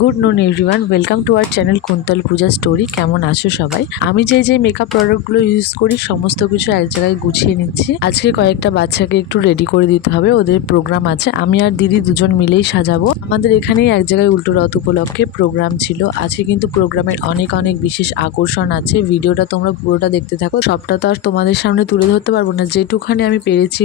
Good noon everyone, welcome to our channel Kuntal Puja story. কেমন আছো সবাই? আমি যে যে মেকআপ প্রোডাক্টগুলো ইউজ করি, সমস্ত কিছু এক জায়গায় গুছিয়ে নিচ্ছি। আজকে কয়েকটা বাচ্চাকে একটু রেডি করে দিতে হবে, ওদের প্রোগ্রাম আছে। আমি আর দিদি দুজন মিলেই সাজাবো। আমাদের এখানেই এক জায়গায় উল্টো রথ উপলক্ষে প্রোগ্রাম ছিল। আজকে কিন্তু প্রোগ্রামের অনেক অনেক বিশেষ আকর্ষণ আছে। ভিডিওটা তোমরা পুরোটা দেখতে থাকো। সবটা তো আর তোমাদের সামনে তুলে ধরতে পারব না। যেটুখানি আমি পেরেছি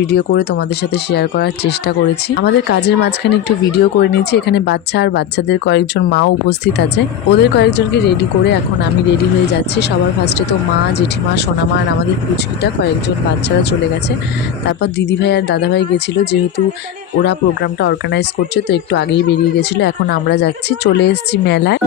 ভিডিও করে তোমাদের সাথে শেয়ার করার চেষ্টা করেছি। আমাদের কাজের মাঝখানে একটু ভিডিও করে নিয়েছি। এখানে বাচ্চা আর বাচ্চাদের কয়েকজন মাও উপস্থিত আছে। ওদের কয়েকজনকে রেডি করে এখন আমি রেডি হয়ে যাচ্ছি। সবার ফার্স্টে তো মা, জেঠিমা, সোনামা আর আমাদের পুচকিটা কয়েকজন বাচ্চারা চলে গেছে। তারপর দিদিভাই আর দাদাভাই গেছিল, যেহেতু ওরা প্রোগ্রামটা অর্গানাইজ করছে, তো একটু আগেই বেরিয়ে গেছিল। এখন আমরা যাচ্ছি, চলে এসেছি মেলায়।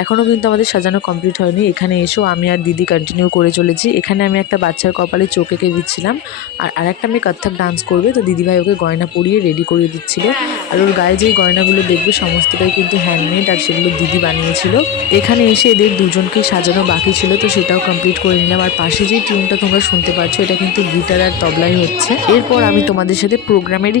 এখনও কিন্তু আমাদের সাজানো কমপ্লিট হয়নি। এখানে এসেও আমি আর দিদি কন্টিনিউ করে চলেছি। এখানে আমি একটা বাচ্চার কপালে চোখ এঁকে দিচ্ছিলাম। আর আরেকটা মেয়ে কত্থক ডান্স করবে, তো দিদিভাই ওকে গয়না পরিয়ে রেডি করিয়ে দিচ্ছিল। আর ওর গায়ে যেই গয়নাগুলো দেখবে, সমস্তটাই কিন্তু হ্যান্ডমেড আর সেগুলো দিদি বানিয়েছিল। এখানে এসে এদের দুজনকেই সাজানো বাকি ছিল, তো সেটাও কমপ্লিট করে নিলাম। আর পাশে যেই টিউনটা তোমরা শুনতে পাচ্ছ এটা কিন্তু গিটার আর তবলাই হচ্ছে। এরপর আমি তোমাদের সাথে প্রোগ্রামেরই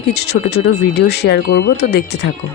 কিছু ছোট ছোট ভিডিও শেয়ার করব, তো দেখতে থাকো।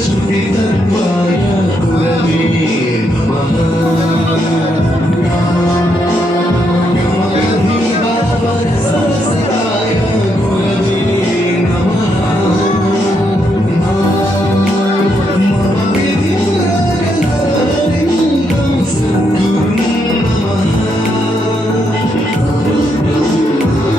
ഈശ്വരൻ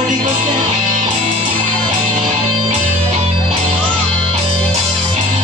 Holy Ghost na.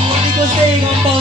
Holy Ghost na,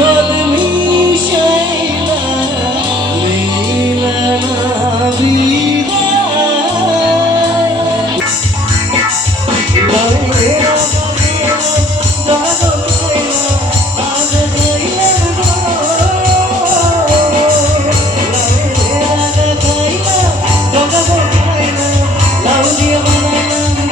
Shut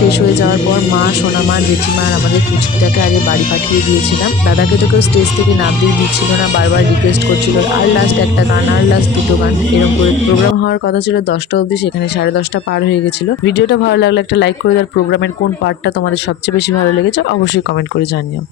শেষ হয়ে যাওয়ার পর মা সোনা মা জেঠিমা আর আমাদের কুচকিটাকে আগে বাড়ি পাঠিয়ে দিয়েছিলাম। দাদাকে তো কেউ স্টেজ থেকে নামতেই দিচ্ছিল না, বারবার রিকোয়েস্ট করছিল, আর লাস্ট একটা গান, আর লাস্ট দুটো গান। এরকম করে প্রোগ্রাম হওয়ার কথা ছিল দশটা অবধি, সেখানে সাড়ে দশটা পার হয়ে গেছিল। ভিডিওটা ভালো লাগলে একটা লাইক করে দেওয়ার প্রোগ্রামের কোন পার্টটা তোমাদের সবচেয়ে বেশি ভালো লেগেছে, অবশ্যই কমেন্ট করে জানিও।